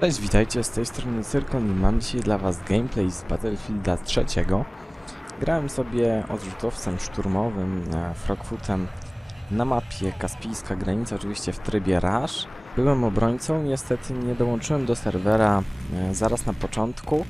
Cześć, witajcie, z tej strony Cyrkon i mam dzisiaj dla was gameplay z Battlefielda 3. Grałem sobie odrzutowcem szturmowym, e, Frogfootem na mapie Kaspijska Granica, oczywiście w trybie Rush. Byłem obrońcą, niestety nie dołączyłem do serwera e, zaraz na początku.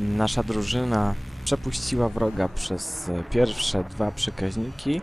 Nasza drużyna przepuściła wroga przez e, pierwsze dwa przekaźniki.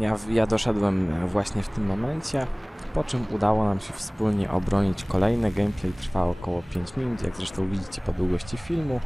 Ja, ja doszedłem e, właśnie w tym momencie po czym udało nam się wspólnie obronić kolejne. Gameplay trwa około 5 minut, jak zresztą widzicie po długości filmu.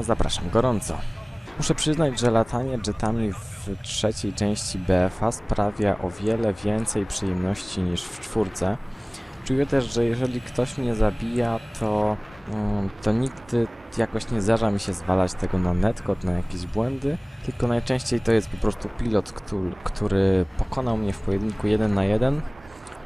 Zapraszam gorąco. Muszę przyznać, że latanie jetami w trzeciej części BFA sprawia o wiele więcej przyjemności niż w czwórce. Czuję też, że jeżeli ktoś mnie zabija, to, mm, to nigdy jakoś nie zdarza mi się zwalać tego na netcode, na jakieś błędy, tylko najczęściej to jest po prostu pilot, który, który pokonał mnie w pojedynku 1 na 1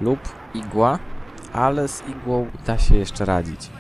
lub igła, ale z igłą da się jeszcze radzić.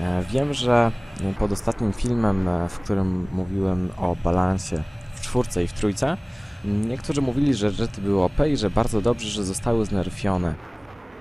E, Wiem, że pod ostatnim filmem, e, w którym mówiłem o balansie w czwórce i w trójce, niektórzy mówili, że jety były OP i że bardzo dobrze, że zostały znerfione.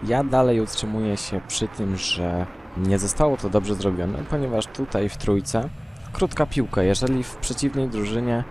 Ja dalej utrzymuję się przy tym, że nie zostało to dobrze zrobione, ponieważ tutaj w trójce krótka piłka, jeżeli w przeciwnej drużynie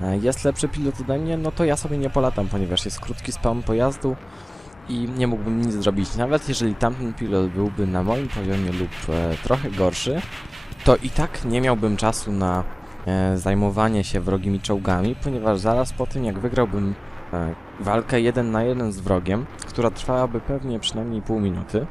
e, jest lepszy pilot ode mnie, no to ja sobie nie polatam, ponieważ jest krótki spawn pojazdu, i nie mógłbym nic zrobić. Nawet jeżeli tamten pilot byłby na moim poziomie lub e, trochę gorszy, to i tak nie miałbym czasu na e, zajmowanie się wrogimi czołgami, ponieważ zaraz po tym jak wygrałbym e, walkę jeden na jeden z wrogiem, która trwałaby pewnie przynajmniej pół minuty,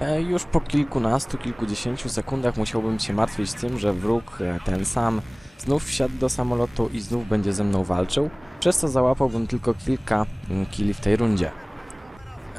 e, już po kilkunastu, kilkudziesięciu sekundach musiałbym się martwić tym, że wróg e, ten sam znów wsiadł do samolotu i znów będzie ze mną walczył, przez co załapałbym tylko kilka mm, kili w tej rundzie.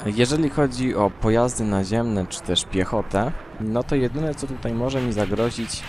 Jeżeli chodzi o pojazdy naziemne czy też piechotę, no to jedyne co tutaj może mi zagrozić,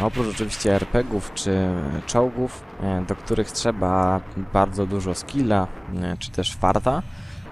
e, oprócz oczywiście RPGów czy czołgów, e, do których trzeba bardzo dużo skilla e, czy też farta,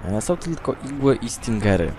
e, są tylko igły i stingery.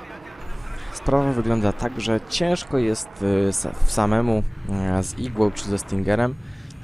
Sprawa wygląda tak, że ciężko jest e, sa- samemu e, z igłą czy ze stingerem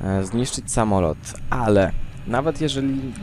e, zniszczyć samolot, ale nawet jeżeli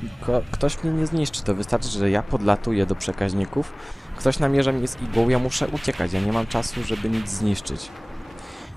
ktoś mnie nie zniszczy, to wystarczy, że ja podlatuję do przekaźników, ktoś namierza mnie z igłą, ja muszę uciekać, ja nie mam czasu, żeby nic zniszczyć.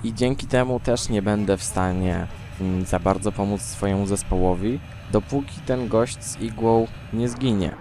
I dzięki temu też nie będę w stanie mm, za bardzo pomóc swojemu zespołowi, dopóki ten gość z igłą nie zginie.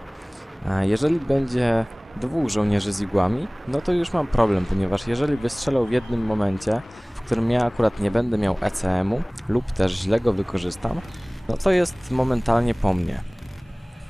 A jeżeli będzie dwóch żołnierzy z igłami, no to już mam problem, ponieważ jeżeli wystrzelą w jednym momencie, w którym ja akurat nie będę miał ECM-u lub też źle go wykorzystam, no to jest momentalnie po mnie.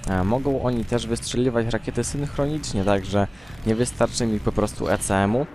E, mogą oni też wystrzeliwać rakiety synchronicznie, także nie wystarczy mi po prostu ECM-u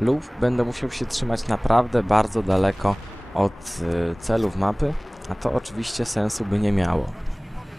lub będę musiał się trzymać naprawdę bardzo daleko od y, celów mapy, a to oczywiście sensu by nie miało.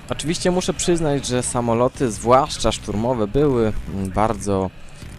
Oczywiście muszę przyznać, że samoloty, zwłaszcza szturmowe, były mm, bardzo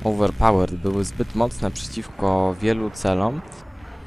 overpowered, były zbyt mocne przeciwko wielu celom.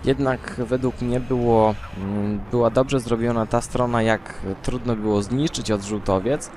Jednak według mnie było, mm, była dobrze zrobiona ta strona, jak trudno było zniszczyć odrzutowiec.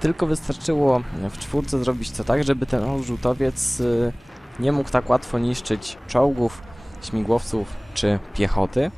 Tylko wystarczyło w czwórce zrobić to tak, żeby ten odrzutowiec y, nie mógł tak łatwo niszczyć czołgów, śmigłowców czy piechoty.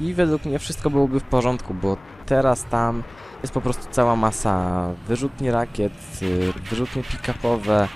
I według mnie wszystko byłoby w porządku, bo teraz tam jest po prostu cała masa wyrzutni rakiet, y, wyrzutnie pick-upowe,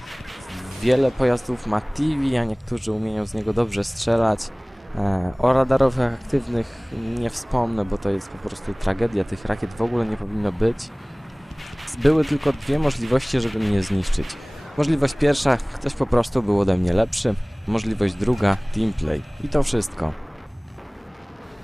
wiele pojazdów ma TV, a niektórzy umieją z niego dobrze strzelać. E, O radarowych aktywnych nie wspomnę, bo to jest po prostu tragedia. Tych rakiet w ogóle nie powinno być. Były tylko dwie możliwości, żeby mnie zniszczyć. Możliwość pierwsza, ktoś po prostu był ode mnie lepszy. Możliwość druga, teamplay. I to wszystko.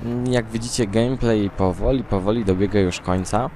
Mm, Jak widzicie, gameplay powoli, powoli dobiega już końca.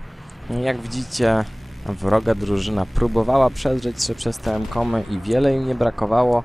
Jak widzicie, wroga drużyna próbowała przedrzeć się przez te komy i wiele im nie brakowało.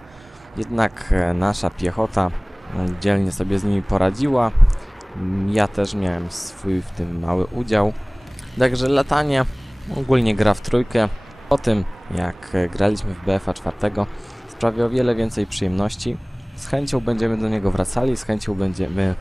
Jednak e, nasza piechota dzielnie sobie z nimi poradziła. Ja też miałem swój w tym mały udział. Także latanie ogólnie gra w trójkę. Po tym jak e, graliśmy w BFA 4 sprawia o wiele więcej przyjemności. Z chęcią będziemy do niego wracali, z chęcią będziemy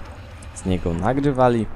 z niego nagrywali.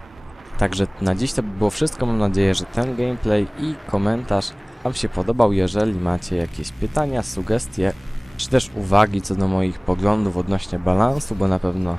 Także na dziś to by było wszystko. Mam nadzieję, że ten gameplay i komentarz Wam się podobał. Jeżeli macie jakieś pytania, sugestie, czy też uwagi co do moich poglądów odnośnie balansu, bo na pewno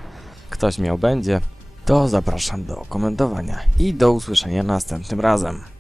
ktoś miał będzie, to zapraszam do komentowania i do usłyszenia następnym razem.